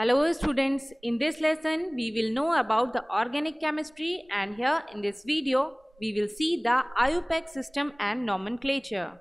Hello students, in this lesson we will know about the organic chemistry and here in this video we will see the IUPAC system and nomenclature.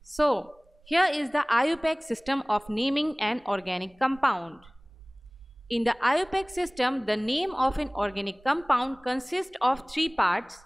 So, here is the IUPAC system of naming an organic compound. In the IUPAC system, the name of an organic compound consists of three parts,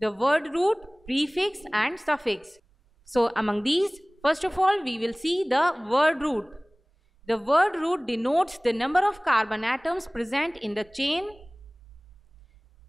the word root, prefix and suffix. So, among these, first of all, we will see the word root. The word root denotes the number of carbon atoms present in the chain.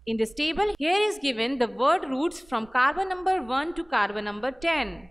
In this table, here is given the word roots from carbon number 1 to carbon number 10.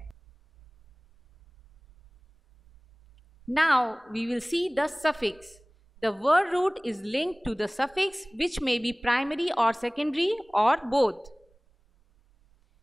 Now, we will see the suffix. The word root is linked to the suffix which may be primary or secondary or both.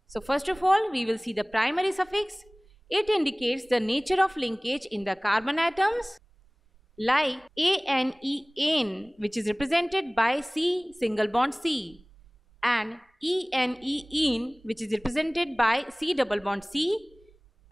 So first of all, we will see the primary suffix. It indicates the nature of linkage in the carbon atoms like ANE which is represented by C single bond C and ENE which is represented by C double bond C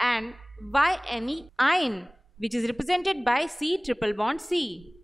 and YNE which is represented by C triple bond C.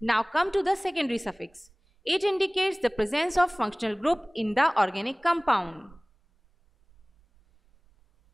Now come to the secondary suffix. It indicates the presence of functional group in the organic compound.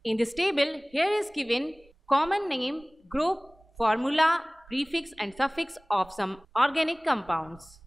In this table, here is given common name, group, formula, prefix and suffix of some organic compounds.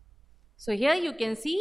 So here you can see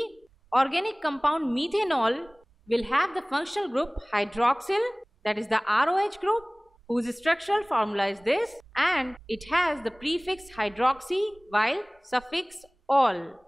organic compound methanol will have the functional group hydroxyl that is the ROH group whose structural formula is this and it has the prefix hydroxy while suffix ol.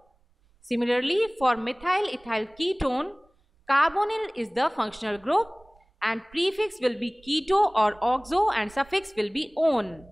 Similarly, for methyl ethyl ketone, carbonyl is the functional group and prefix will be keto or oxo and suffix will be one.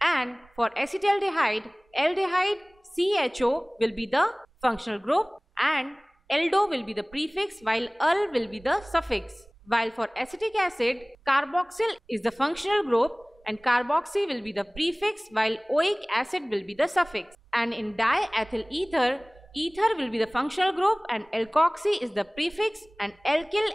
And for acetaldehyde, aldehyde CHO will be the functional group and aldo will be the prefix while al will be the suffix. While for acetic acid, carboxyl is the functional group and carboxy will be the prefix while oic acid will be the suffix. And in diethyl ether, ether will be the functional group and alkoxy is the prefix and alkyl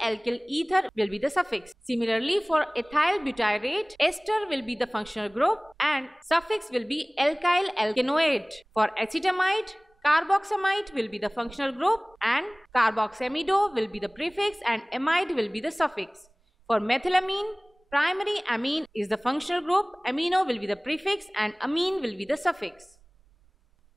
alkyl ether will be the suffix. Similarly for ethyl butyrate, ester will be the functional group and suffix will be alkyl alkanoate. For acetamide, Carboxamide will be the functional group and carboxamido will be the prefix and amide will be the suffix. For methylamine, primary amine is the functional group, amino will be the prefix and amine will be the suffix.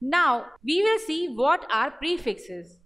Now, we will see what are prefixes.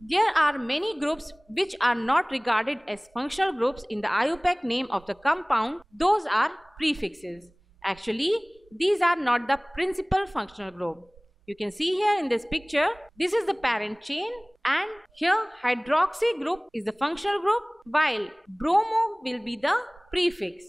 There are many groups which are not regarded as functional groups in the IUPAC name of the compound. Those are prefixes. Actually, these are not the principal functional group. You can see here in this picture, this is the parent chain and here hydroxy group is the functional group while bromo will be the prefix.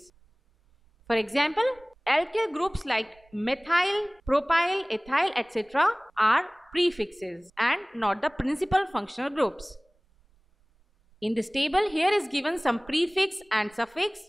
For example, alkyl groups like methyl, propyl, ethyl etc. are prefixes and not the principal functional groups. In this table here is given some prefix and suffix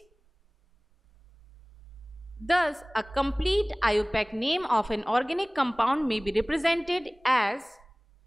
Thus, a complete IUPAC name of an organic compound may be represented as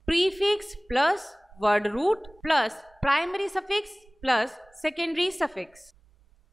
prefix plus word root plus primary suffix plus secondary suffix.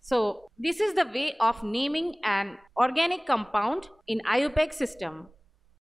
So, this is the way of naming an organic compound in IUPAC system.